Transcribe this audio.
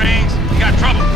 Marines. You got trouble.